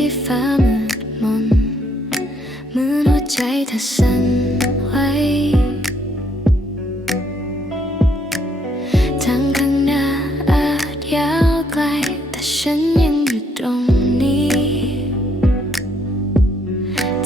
ที่ฟ้ามืดมนเหมือนหัวใจเธอสั่นไหวทางข้างหน้าอาจยาวไกล แต่ฉันยังอยู่ตรงนี้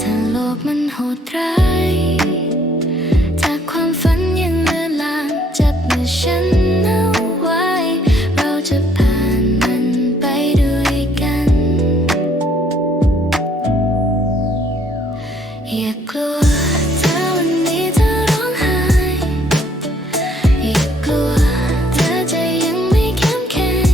ถ้าโลกมันโหดร้าย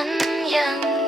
young, young.